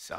So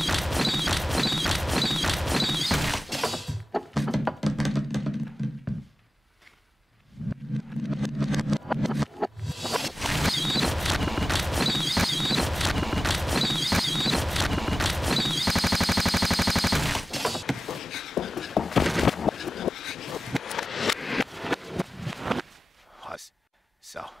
So.